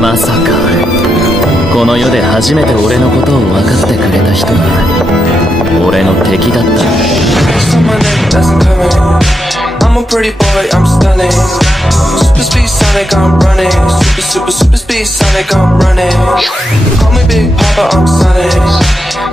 まさかこの世で初めて俺のことを分かってくれた人が俺の敵だった I'm a pretty boy, I'm stunning. Super speed Sonic, I'm running. Super, super, super speed Sonic, I'm running. Call me Big Papa, I'm Sonic.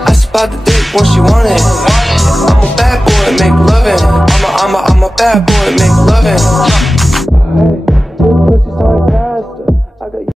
I spot the dick when she want it. I'm a bad boy, make loving. I'm a, I'm a, I'm a bad boy, make loving.